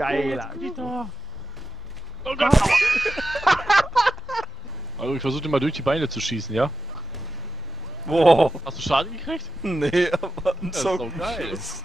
Geiler. Oh Gott! also ich versuche mal durch die Beine zu schießen, ja? Wow. Hast du Schaden gekriegt? Nee, aber ein Das ist doch Sockenschuss.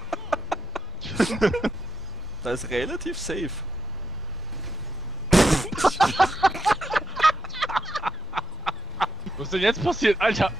das ist relativ safe. Was ist denn jetzt passiert, Alter?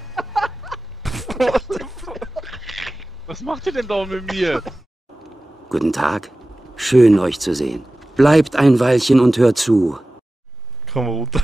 Was macht ihr denn da mit mir? Guten Tag. Schön, euch zu sehen. Bleibt ein Weilchen und hört zu. Komm mal runter.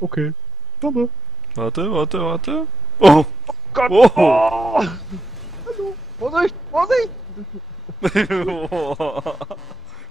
Okay. Komme. Warte, warte, warte. Oh! Gott. Oh! Oh. Hallo. Vorsicht, Vorsicht.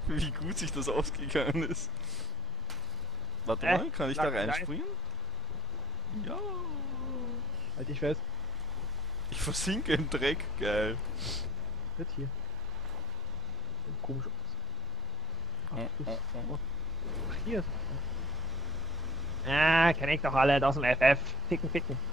Wie gut sich das ausgegangen ist. Warte Äh, mal, kann ich da reinspringen? Ja. Halt dich fest. Ich versinke im Dreck. Geil. Nicht hier. Komisch aus. Oh, oh, oh. Ach, hier ist Ah, kenn ich doch alle aus dem FF. Ficken, ficken.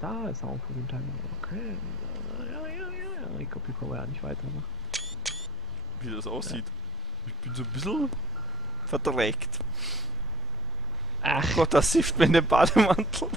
Da ist auch für den Teil. Okay. Ja, ja, ja, ja. Ich glaube, hier kommen wir ja nicht weiter. Ne? Wie das aussieht. Ich bin so ein bisschen verdreckt. Ach, Gott, das sift mir in den Bademantel.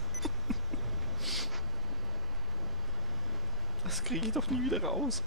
Das kriege ich doch nie wieder raus.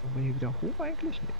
kommen wir hier wieder hoch eigentlich? Nee.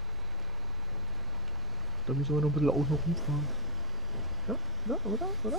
Da müssen wir noch ein bisschen außen rumfahren. Ja, ja, oder? Oder?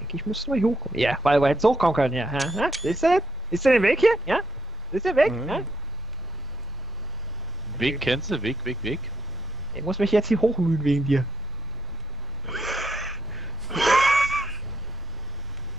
Eigentlich müssten wir hier hochkommen. Ja, weil wir jetzt hochkommen können, ja. Ist der? Ist der weg hier? Ja? Ist der weg? Mhm. Ja? Weg kennst du? Weg, Weg, Weg. Ich muss mich jetzt hier hochmühen wegen dir.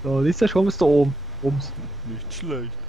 So, siehst du, schon bist du oben. Ums. Nicht schlecht.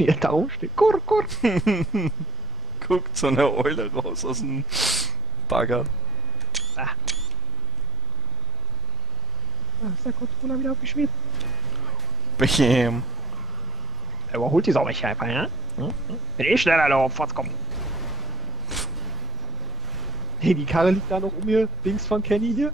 Hier da oben steht. Kur, kur. Guckt so eine Eule raus aus dem Bagger. Ah, ist der Controller wieder aufgeschmiert? Bam. Er überholt die Sau nicht einfach, ja? Hm? Bin eh schneller da auf, was kommt. Hey, die Karre liegt da noch um hier, links von Kenny hier.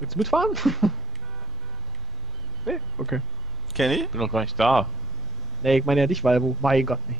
Willst du mitfahren? nee, okay. Kenny? Bin noch gar nicht da. Nee, ich meine ja dich, Valvo. Mein Gott, nee.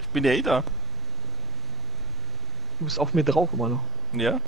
Ich bin ja eh da. Du bist auf mir drauf immer noch. Ja?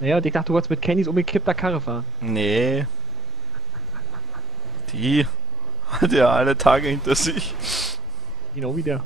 Naja, und ich dachte, du wolltest mit Kennys umgekippter Karre fahren. Nee. Die hat ja alle Tage hinter sich. Genau wie der.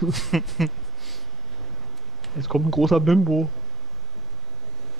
Jetzt kommt ein großer Bimbo.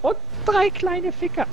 Und drei kleine Ficker.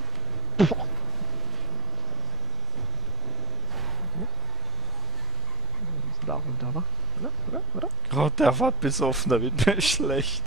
Da runter, wa? Oder? Oder? Oder? Gott, der war besoffen, da wird mir schlecht.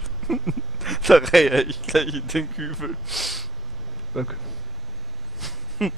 da reihe ich gleich in den Kübel.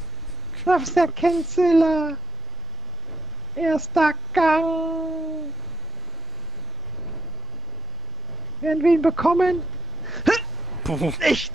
Das ist der Kenzilla. Erster Gang. Werden wir ihn bekommen? Nicht!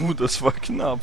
Uh, das war knapp.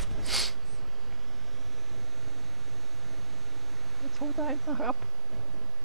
Jetzt haut er einfach ab.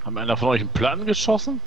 Haben einer von euch einen Platten geschossen?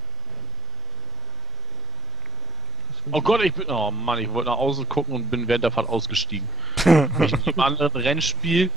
Oh Gott, ich bin. Oh Mann, ich wollte nach außen gucken und bin während der Fahrt ausgestiegen. ich einem anderen Rennspiel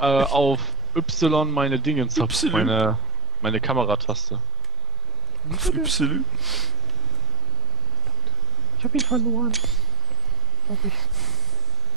äh, auf Y meine Dingens hab, Y? meine, meine Kamerataste. Y. Ich hab ihn verloren. Glaub ich.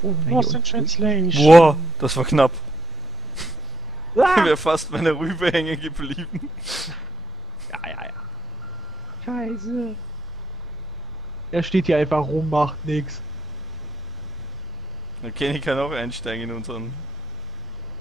Oh, Lost in. Translation. Boah, das war knapp. Ah! Wäre fast meine Rübe hängen geblieben. Ja, ja, ja. Scheiße. Er steht hier einfach rum, macht nix. Der Kenny kann auch einsteigen in unseren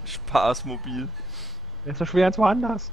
Spaßmobil. Er ist doch schwer als woanders.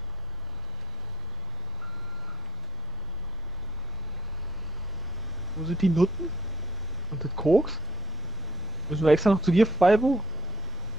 Wo sind die Nutten? Und das Koks? Müssen wir extra noch zu dir, Falbo?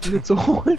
Um dir zu holen?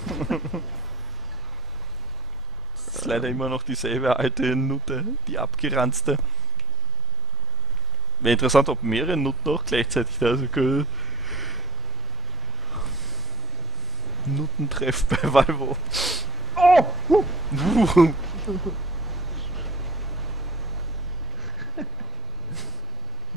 Das ist leider immer noch dieselbe alte Nutte, die abgeranzte. Wäre interessant, ob mehrere Nutten auch gleichzeitig da sind. Okay. Nuttentreff bei Valvo. Oh! Huh.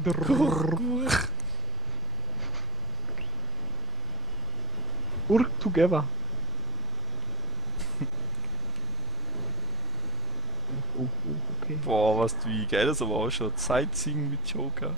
Uh, Work together. Oh, oh, okay. Boah, was, wie geil das aber ausschaut. Sightseeing mit Joker. Mal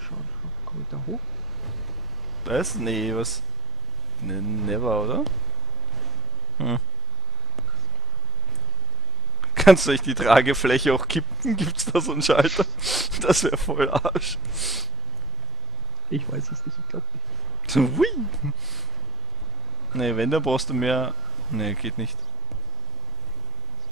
schauen, komm ich da hoch? Das? Nee, was? Ne, never, oder? Hm. Kannst du euch die Tragefläche auch kippen? Gibt's da so einen Schalter? Das wäre voll Arsch. Ich weiß es nicht, ich glaube nicht. Hui. Nee, wenn, dann brauchst du mehr... Nee, geht nicht.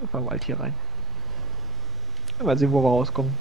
Einfach Wald hier rein. Mal sehen, wo wir rauskommen.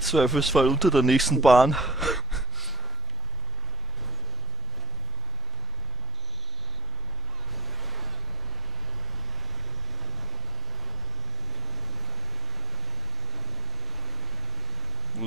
Zweifelsfall unter der nächsten Bahn.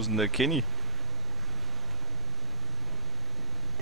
Ist denn der Kenny?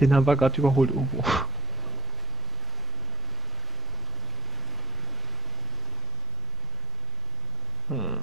Den haben wir gerade überholt irgendwo. Hm.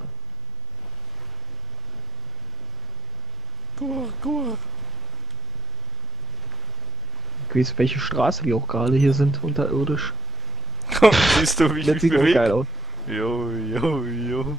Gur, gur. Ich weiß, welche Straße wir auch gerade hier sind, unterirdisch. Siehst du, wie ich mich bewege? aus. Jo, jo, jo.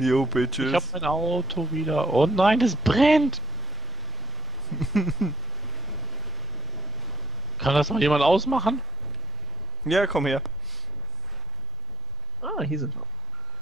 Hui! Jo, Ich Bitches. hab mein Auto wieder. Oh nein, es brennt! Kann das noch jemand ausmachen? Ja, komm her. Ah, hier sind wir.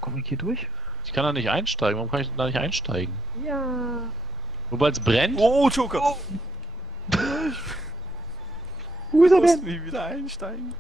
Komm ich hier durch? Ich kann da nicht einsteigen. Warum kann ich da nicht einsteigen? Ja. Wobei es brennt? Oh, Joker! Wo ist Ich er muss denn? nie wieder einsteigen.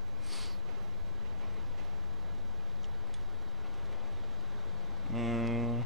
Hm.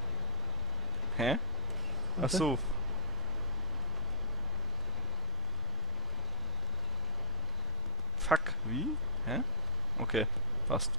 Hä? Ach so. Fuck, wie? Hä? Okay, passt.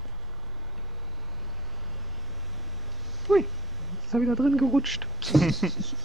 Hui. Jetzt ist er wieder drin gerutscht.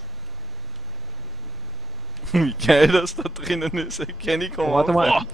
Wie geil das da drinnen ist. ey. Kenny, komm Oh, warte mal. Boah.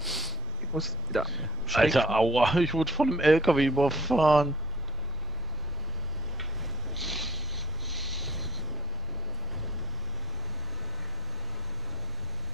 Ich muss wieder. Alter, aua, ich wurde von einem LKW überfahren.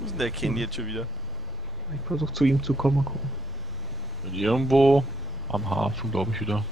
Wo ist denn der Kenny jetzt schon wieder? Ich versuche zu ihm zu kommen. Mal gucken. Bin irgendwo am Hafen, glaube ich wieder.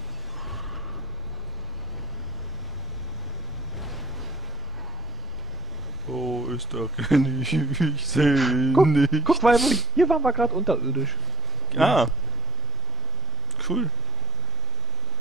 Wo ist der Kenny? Ich sehe ihn Guck, nicht. Guck mal, hier waren wir gerade unterirdisch. Ah. Cool.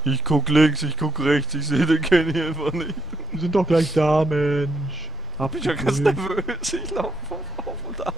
Ich guck links, ich guck rechts, ich sehe den Kenny einfach nicht. Wir sind doch gleich da, Mensch. Hab Ich bin schon ganz nervös, ich laufe auf, auf und ab.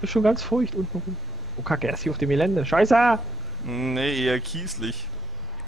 Ist schon ganz feucht unten rum. Oh Kacke, er ist hier auf dem Gelände. Scheiße! Nee, eher kieslich.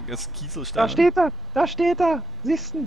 Das Kieselstein. Da steht er! Da steht er! Siehst du?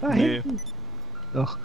Da Nee. hinten. Doch.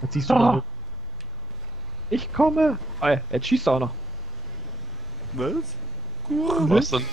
Das siehst du Ah. Ich komme! Oh, jetzt schießt er auch noch. Was? Du hast, dann,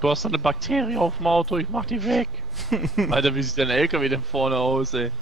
du hast eine Bakterie auf dem Auto, ich mach die weg. Alter, wie sieht dein LKW denn vorne aus, ey? Ein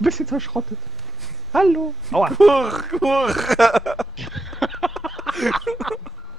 bisschen zerschrottet. Hallo! Aua! Kurr, kurr.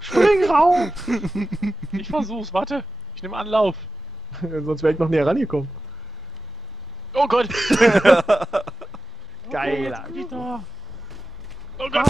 Spring rauf! Ich versuch's, warte. Ich nehme Anlauf. Sonst wäre ich noch näher rangekommen. Oh Gott! Geiler! Oh. Oh Gott!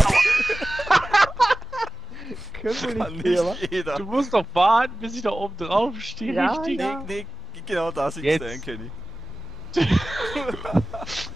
Können wir nicht jeder. Du musst doch warten, bis ich da oben drauf stehe, Ja, richtig? ja. Nee, nee, genau da sitzt der Kenny.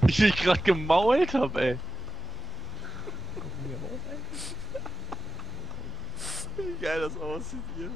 Ich mich gerade gemault hab, ey. Wie geil das aussieht hier.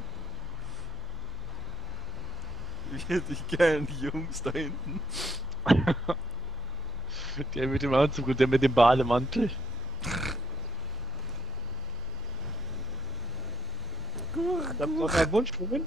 Ich hätte ich gern die Jungs da hinten. Der mit dem Anzug und der mit dem Bademantel. Einen Wunsch, wohin?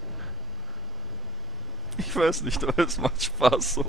Ich weiß nicht, aber es macht Spaß so.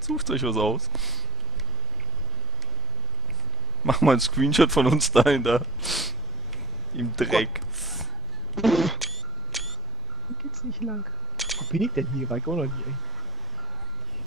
Sucht euch was aus. Mach mal einen Screenshot von uns dahin da. Im Dreck. Hier geht's nicht lang. Wo bin ich denn hier? War ich auch noch nie, ey.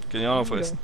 Kann ich auch noch fressen.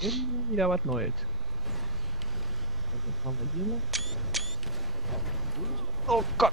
Immer wieder was Neues. Fahren wir hier lang? Oh Gott!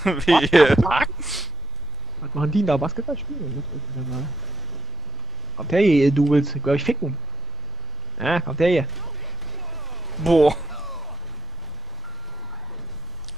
Wehe. Was machen die denn da? Basketball spielen? Kommt her hier, ihr Doubles. Ich ich ficken. Ja, kommt her hier. Boah.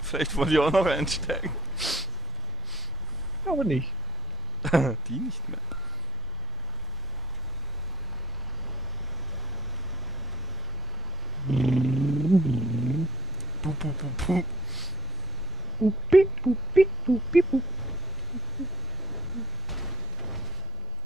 Vielleicht wollen die auch noch einsteigen. Aber nicht. die nicht mehr. Puh, puh, puh, puh.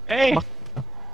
Ey! Mach-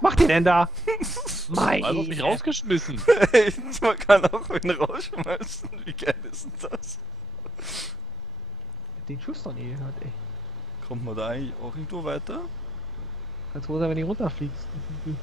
Macht ihr denn da? Mein. Einfach mich rausgeschmissen. Man kann auch wen rausschmeißen. Wie geil ist denn das? Den Schuss doch nie gehört, ey. Kommt man da eigentlich auch irgendwo weiter? Ganz froh sein, wenn du runterfliegst. Ich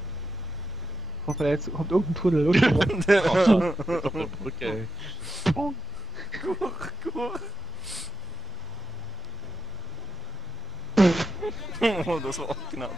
hoffe, da jetzt kommt irgendein Tunnel. Irgendwo. Brücke, ey. Guck, guck. Oh, das war auch knapp.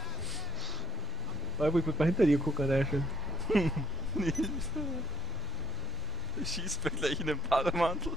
Weil ich würde mal hinter dir gucken, sehr schön. Nee. Der schießt mir gleich in den Bademantel.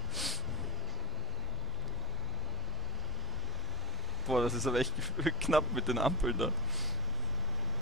Boah, das ist aber echt knapp mit den Ampeln da.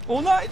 Oh nein!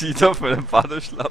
Der zieht auf meinen Badeschlapfen.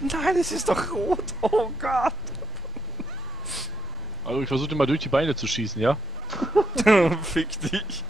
Nein, es ist doch rot. Oh Gott. Also ich versuche mal durch die Beine zu schießen, ja? Fick dich.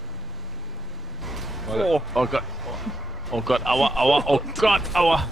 Oh. Oh Gott. Oh Gott, aua, aua, oh Gott, aua.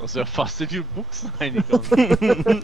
Das ist ja fast in die Buchsen reingegangen.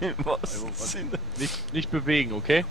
Im wahrsten Sinne. Nicht, nicht bewegen, okay?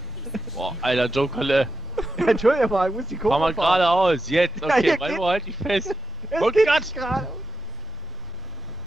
Boah, alter Jokerle. Entschuldigung mal, ich muss die Kurve Fahr mal geradeaus, jetzt. Ja, Okay, Malvo, geht- halt dich fest. Es Oh geht Gott. nicht gerade.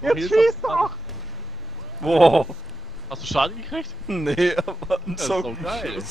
Oh, Jetzt schieß doch- doch! Wow. Hast du Schaden gekriegt? Nee, aber ein Das ist doch geil.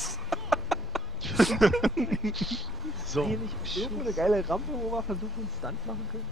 So. Hier nicht irgendwo eine geile Rampe, wo wir versuchen, einen Stunt machen können?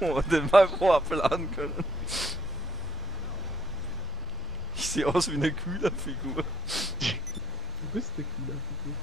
Oh, den mal vorabladen können. Ich sehe aus wie eine Kühlerfigur. Du bist eine Kieler.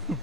Du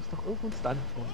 ist doch irgendwo ein Stunt von,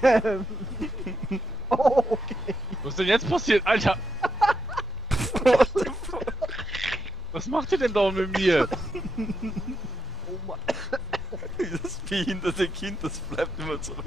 Bäm. Oh, okay. Was ist denn jetzt passiert, Alter? Was macht ihr denn da mit mir? Mann. Das behinderte Kind, das bleibt immer zurück.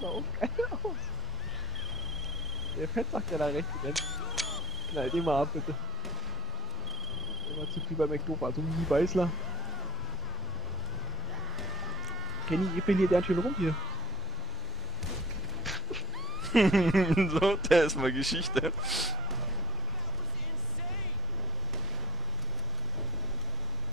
Sah auch geil aus. Der Fettsack, der da rechts rennt. Knallt mal ab, bitte. Immer zu viel bei McDoof, also wie Beißler. Kenny, ihr verliert ganz schön rum hier. so, der ist mal Geschichte.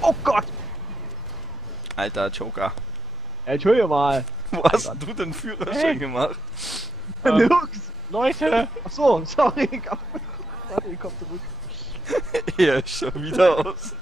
Oh Gott! Alter Joker. Entschuldige mal. Wo hast du den Führerschein Hey. gemacht? Ähm. Leute! Ach so, sorry. Ich komm zurück. Er ist schon wieder aus.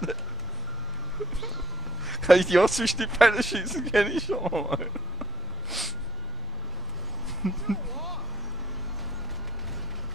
Kann ich die auch zwischen die Beine schießen? Kenn ich schon mal.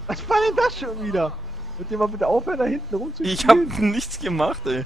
Was war denn das schon wieder? Wird mal bitte aufhören, da hinten rumzuspielen? Ich hab nichts gemacht, ey.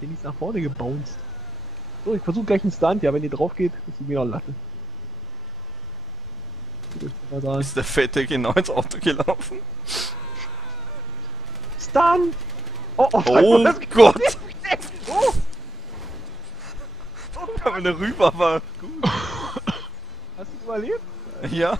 Kenny ist nach vorne gebounced. So, ich versuche gleich einen Stunt. Ja, wenn ihr drauf geht, ist mir noch Latte. Ist der Fette genau ins Auto gelaufen? Stunt! Oh, oh, Oh Gott! Oh, Aber eine rüber war gut. hast du überlebt? Ja.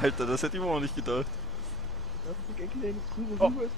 Alter, das hätte ich mir auch nicht gedacht. Grüne Oh. Ist.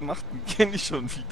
Macht den Kenny schon wieder.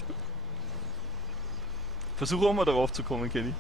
Versuche auch mal darauf zu kommen, Kenny.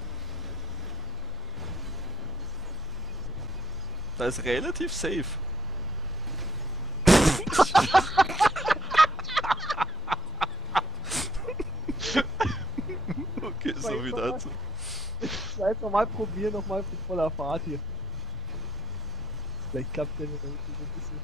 Da ist relativ safe. okay, so wie dazu. Ich werde jetzt nochmal probieren, nochmal mit voller Fahrt hier. Vielleicht klappt der so ein bisschen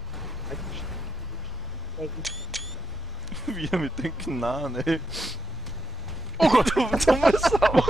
eingeschränkt. Wieder mit den Knarren, ey. Oh Gott, du dumme Sau.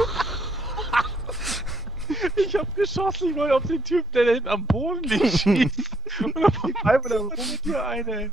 Ich hab geschossen, ich wollte auf den Typ, der da hinten am Boden liegt, schießen. Und auf einmal da rum hier eine.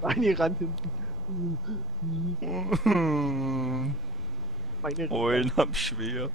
Meine Rand hinten. Hm. Meine Heulen am Schwert.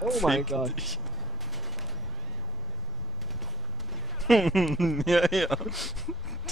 Oh mein Gott. ja, ja.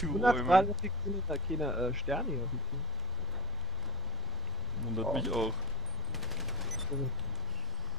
Du 100 Räume. Grad kriegt da keine äh, Sterne hier. Wundert mich auch.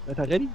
Ihr ready?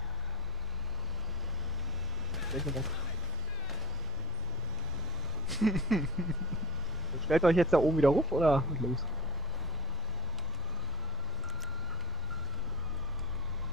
Stellt euch jetzt da oben wieder ruf oder los?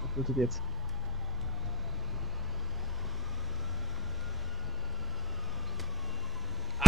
Was willst du jetzt?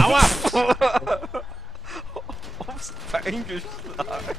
Aua! Aufs Bein geschlagen.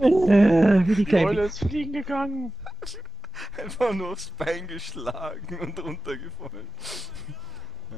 Äh, wie die Die Eule ist fliegen gegangen. Einfach nur aufs Bein geschlagen und runtergefallen. Ja.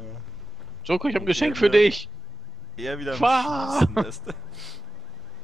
Joko, ich hab ein Geschenk für dich. Eher wieder am.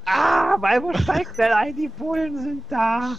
Ah, weil wo steigt denn ein? Die Bullen sind da.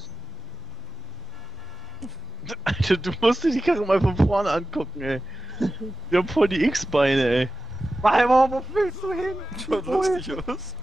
Alter, du musst dir die Karre mal von vorne angucken, ey. Wir haben voll die X-Beine, ey. Balbo, wo willst du hin? Schaut lustig aus.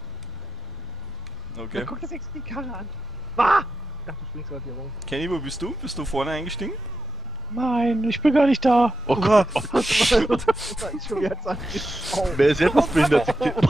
Okay. Ja, guck das extra die Karre an. Ah! Ich dachte, du springst gerade hier raus. Kenny, wo bist du? Bist du vorne eingestiegen? Nein, ich bin gar nicht da. Oh Gott. Oh, schon jetzt an. Oh. Wer ist jetzt das behinderte Kind?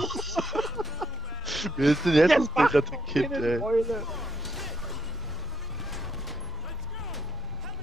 Wer ist denn jetzt das Jetzt behinderte Kind, ey? Eule.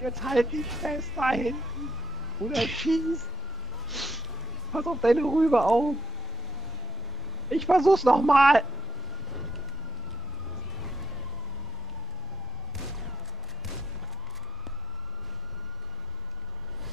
Jetzt halt dich fest da hinten. Oder schieß. Pass auf deine Rübe auf. Ich versuch's nochmal.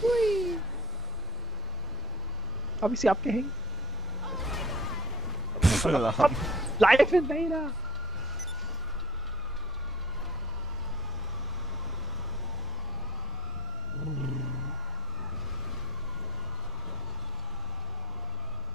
Hui. Hab ich sie abgehängt? Live Invader!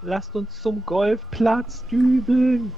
Lasst uns zum Golfplatz dübeln.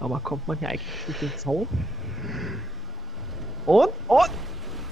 Aber kommt man hier eigentlich durch den Zaun? Und? Und?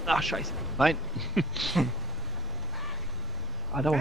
Ach, scheiße. Nein. Ah, da.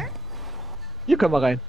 Hier können wir rein.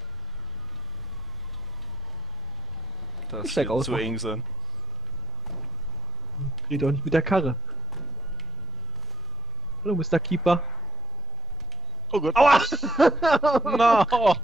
Das wird aus, zu eng sein. Dreh doch nicht mit der Karre. Hallo, Mr. Keeper. Oh Gott. Aua! No.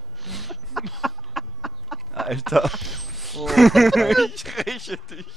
Alter. Oh, ich räche dich.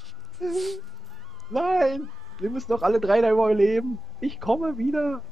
Nein! Wir müssen doch alle drei da überleben. Ich komme wieder.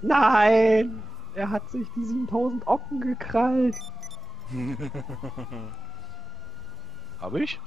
Nein! Er hat sich die 7000 Ocken gekrallt. Hab ich?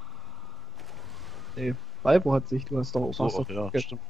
Nee, Balbo hat sich, du hast doch So, hast ach doch- ja, stimmt.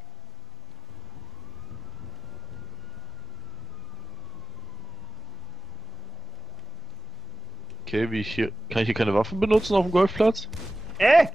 Okay, wie ich hier. Kann ich hier keine Waffen benutzen auf dem Golfplatz? Äh!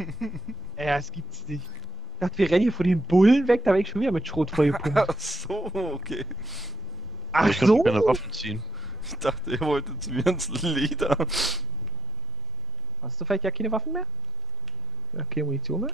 ja, das gibt's nicht. Ich dachte, wir rennen hier vor den Bullen weg, da bin ich schon wieder mit Schrot vollgepumpt. Ach so, okay. Ach ich kann so! keine Waffen ziehen. Ich dachte, ihr wolltet zu mir ins Leder. Hast du vielleicht ja keine Waffen mehr? Ja, keine Munition mehr?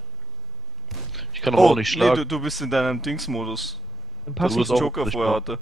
Ich kann aber auch nicht nee, schlagen. du, du bist in deinem Dingsmodus. Was auch Joker vorher hatte.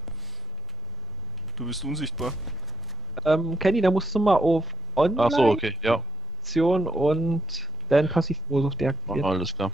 Du bist unsichtbar. Ähm, Kenny, da musst du mal auf Online Ach so, okay, ja. Option und dann Passivmodus Oh, deaktivieren. alles klar.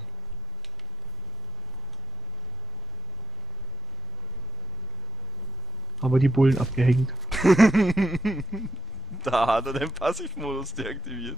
Haben wir die Bullen abgehängt. Da hat er den Passivmodus deaktiviert.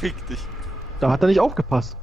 Fick dich. Da hat er nicht aufgepasst.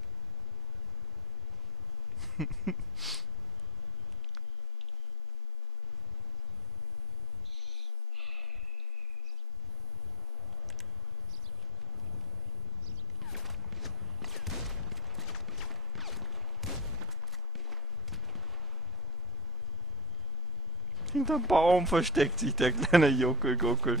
Hinter Baum versteckt sich der kleine Juckelguckel.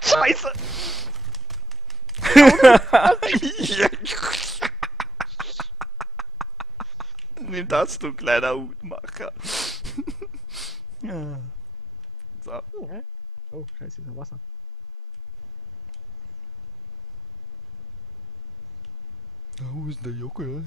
Scheiße! das, du kleiner Hutmacher. ja. So. Oh, scheiße, ist ja Wasser. Na, wo ist denn der Juckel?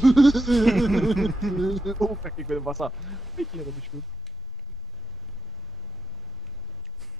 oh, fuck, ich bin im Wasser. Ich gehe nicht schwimmen.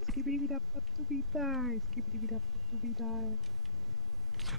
Skibidi wieder, skibidi die, skibidi wieder, skibidi die.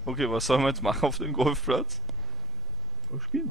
Okay, was sollen wir jetzt machen auf dem Golfplatz? Spielen.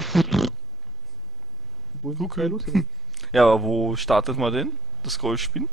Wo ist Okay. Ja, aber wo startet man denn? Das Golfspielen?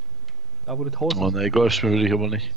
Da wo das Haus Oh ne, Golf spielen will ich aber nicht.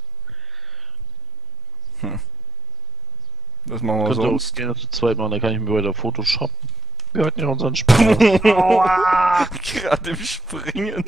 Was machen wir Könnte auch sonst? gerne zu zweit machen, da kann ich mir weiter Photoshop. Wir hatten ja unseren Spaß. Gerade im Springen.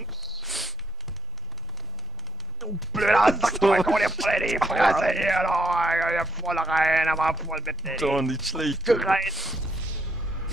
Du blöder Sack, du komm dir voll in die Fresse hier, du, hier voll rein, aber voll mit Doch nicht schlecht. rein.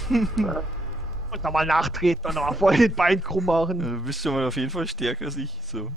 Und nochmal nachtreten und nochmal voll den Bein krumm machen. Du bist schon mal auf jeden Fall stärker als ich. So.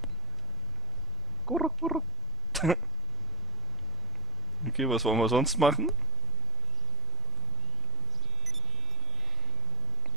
Gurr, gurr. Okay, was wollen wir sonst machen?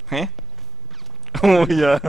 Hä? Oh ja.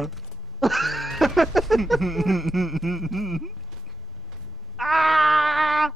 Ah!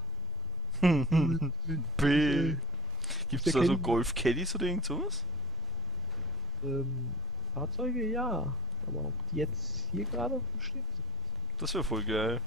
B. Gibt's da so Golf-Caddies oder irgend sowas? Ähm, Fahrzeuge ja. Aber ob die jetzt hier gerade stehen? Das wäre voll geil.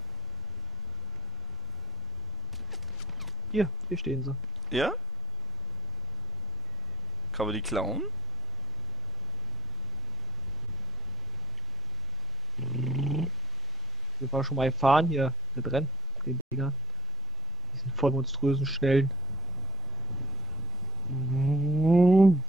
Hier, hier stehen sie. Ja? Kann man die klauen? Wir waren schon mal fahren hier mit Rennen, den Dingern. Diesen voll monströsen schnellen.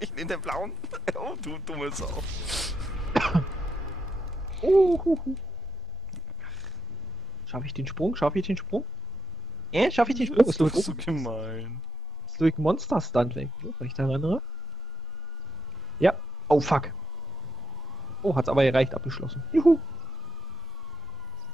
ich nehme den blauen. Oh, du dumme Sau. Schaffe ich den Sprung? Schaffe ich den Sprung? Äh, schaffe ich den Sprung? Das Ist ist so gemein. ist durch Monster Stunt weg, ne, wenn ich da erinnere. Ja. Oh, fuck. Oh, hat's aber gereicht, abgeschlossen. Juhu.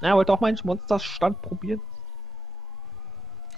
Na, wollte auch meinen Monster Stunt probieren.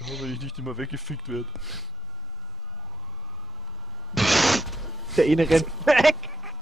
Ja, wenn ich nicht immer weggefickt werde. Der eine rennt weg.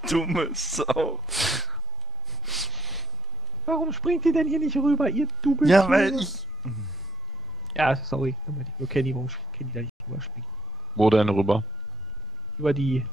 Dumme Sau. Warum springt ihr denn hier nicht rüber, ihr Double? Ja, weil ich. Ja, sorry. Nur Kenny, warum Kenny da nicht rüberspringt? Wo denn rüber? Über die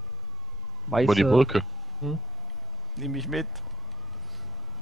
weiße Über die Brücke. Nimm mich mit.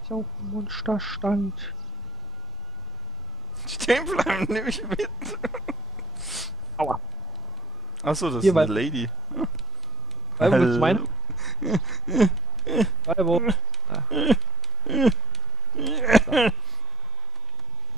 So, Monsterstand. Stehen bleiben, nimm mich mit. Aua. Achso, das Hier, ist eine weil- Lady. Warte, wo willst du Hallo. meine? Warte, wo? Ah.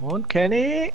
Und Kenny?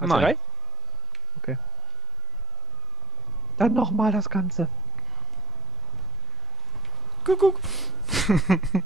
Hat's Nein. Okay. Dann nochmal das Ganze. Guck, guck.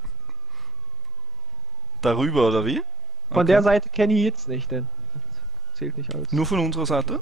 Darüber, oder wie? Von Okay. der Seite kenne ich jetzt nicht, denn zählt nicht als. Nur von unserer Seite?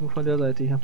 Nur von der Seite hier.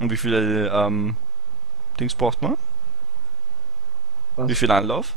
Und wie viele ähm, Dings braucht man? Was? Wie viel Anlauf?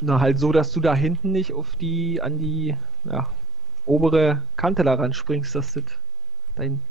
Na, halt so, dass du da hinten nicht auf die, an die, ja, obere Kante da ran springst, dass das dein,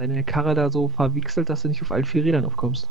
deine Karre da so verwichselt, dass du nicht auf allen vier Rädern aufkommst.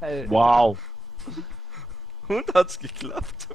Alter. Wow. Und hat's geklappt?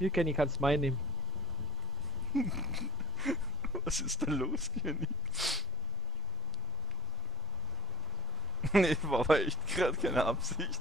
Hier, Kenny, kannst meinen nehmen. Was ist da los, Kenny? Nee, war aber echt gerade keine Absicht.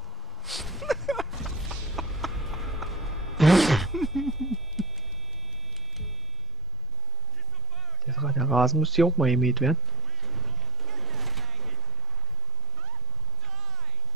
Der, der Rasen müsste hier auch mal gemäht werden.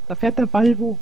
Da fährt der Balbo.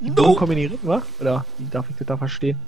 Die No. Kommen in die Rippen, wa? Oder wie darf ich das da verstehen?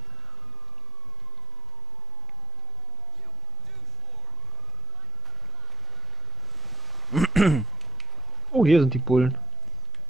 Hier sind die Bullen.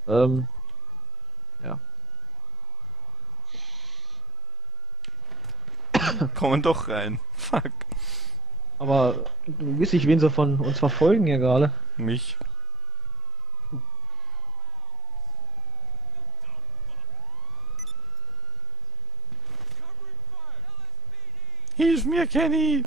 Ähm. Ja. Kommen doch rein. Fuck. Aber weiß ich, wen sie von uns verfolgen hier gerade. Mich. Hilf mir, Kenny!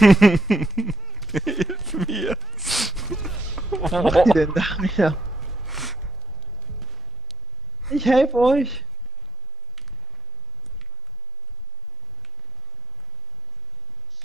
Hilf mir! Was macht ihr denn da wieder? Ich helfe euch.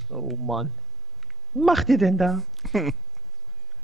Oh Mann. Was macht ihr denn da?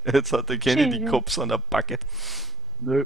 Jetzt hat der Kenny die. Cops an der Backe. Nö.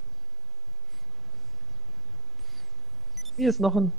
Hier ist noch ein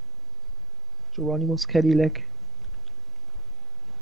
Geronimus Cadillac.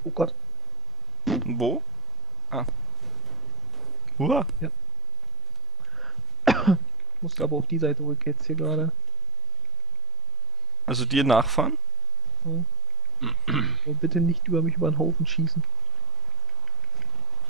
Oh Gott. Wo? Ah. Hurra! Musst aber auf die Seite rück jetzt hier gerade. Also dir nachfahren? Aber bitte nicht über mich über den Haufen schießen.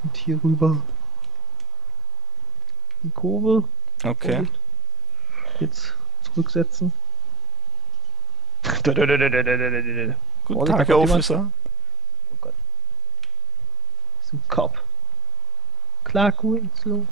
Und hier rüber. Die Kurve. Okay. Vorsicht. Jetzt zurücksetzen. Guten Tag, Herr. Officer. Oh Gott. Das ist ein Cop. Klar, cool, slow.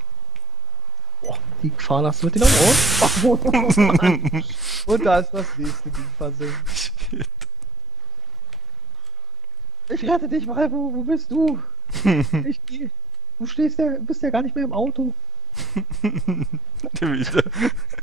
Boah, die Gefahr hast du mit den Augen. Mann. Und da ist das nächste Ding versenkt. Shit. Ich rette dich, Malvo. Wo bist du? Ich geh. Du stehst ja, bist ja gar nicht mehr im Auto. Wieder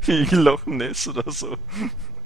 wie Loch Ness oder so.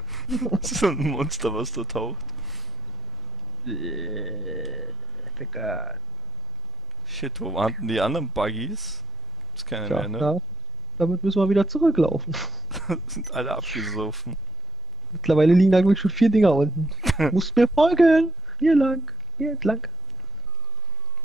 so ein Monster, was da taucht. Digga. Shit, wo waren denn die anderen Buggies? Das keine Tja, mehr, ne? da, damit müssen wir wieder zurücklaufen. Sind alle abgesoffen. Mittlerweile liegen da wirklich schon vier Dinger unten. Musst mir folgen. Hier lang. Hier entlang.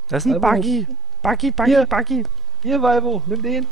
Das ist ein Valvo. Buggy. Buggy, Buggy, Hier. Buggy. Hier, Valvo, nimm den.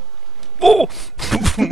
Oh!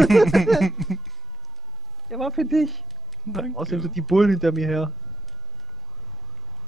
Der war für dich. Danke. Außerdem sind die Bullen hinter mir her.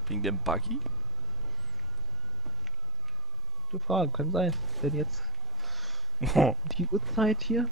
Wegen dem Buggy? Gute Frage, kann sein. Denn jetzt Oh. die Uhrzeit hier.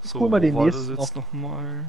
So, hol mal den nächsten jetzt nochmal?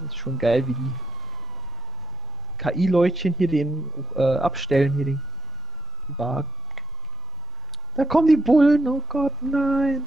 Das ist schon geil, wie die KI-Leuchtchen hier den äh, abstellen, hier den Wagen. Da kommen die Bullen, oh Gott, nein.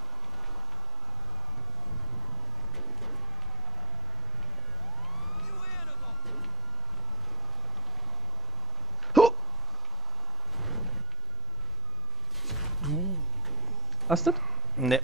Hast du? Ne,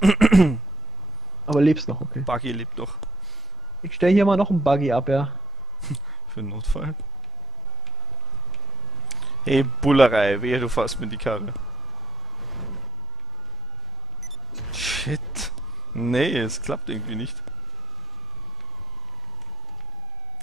Aber lebst noch, okay. Buggy lebt doch. Ich stelle hier mal noch einen Buggy ab, ja. Für den Notfall. Hey, Bullerei, wehe, du fährst mir die Karre. Shit. Nee, es klappt irgendwie nicht.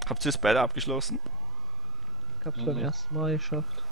Habt ihr es beide abgeschlossen? Ich hab's beim ersten Mal geschafft.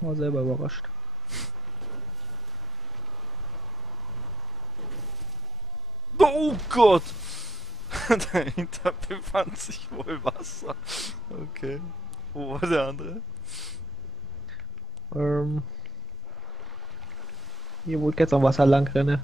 War selber überrascht. Oh Gott! Dahinter befand sich wohl Wasser. Okay. Wo war der andere? Ähm. Hier, wo ich jetzt am Wasser lang renne.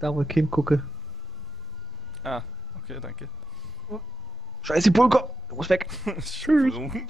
Da, wo ich hingucke. Ah, okay, danke. Scheiße, Pulker! Du musst weg! Sprung.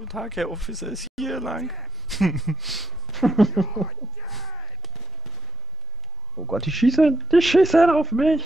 Guten Tag, Herr Officer, ist hier lang. Oh Gott, die schießen! Die schießen auf mich!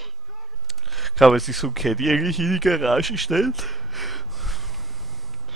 Kann man sich so ein Caddy eigentlich in die Garage stellen?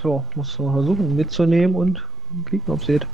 So, muss man versuchen mitzunehmen und klicken, ob seht.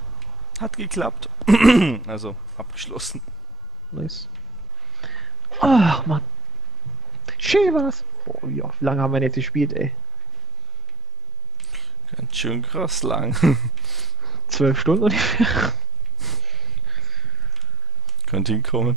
Hat geklappt. also, abgeschlossen. Nice. Ach, Mann. Schön war's. Boah, wie lange haben wir denn jetzt gespielt, ey? Ganz schön krass lang. Zwölf Stunden ungefähr. Könnte hinkommen.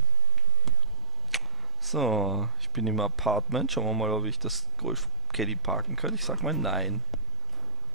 So, ich bin im Apartment. Schauen wir mal, ob ich das Golf Caddy parken kann. Ich sag mal nein.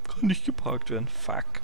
Kann nicht geparkt werden. Fuck.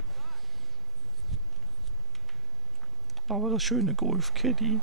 Aber das schöne Golf Caddy.